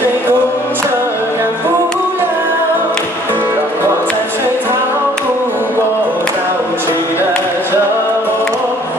被空车赶不了，让我再睡逃不过早起的折磨，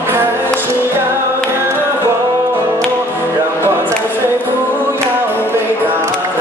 还是要让我让我再睡，不要被打扰，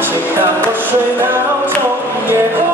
谁让我睡到钟也。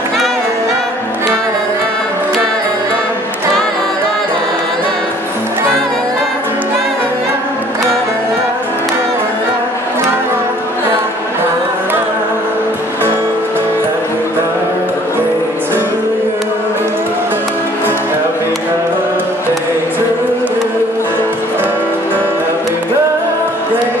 Thank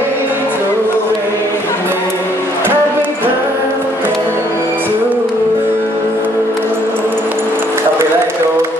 you.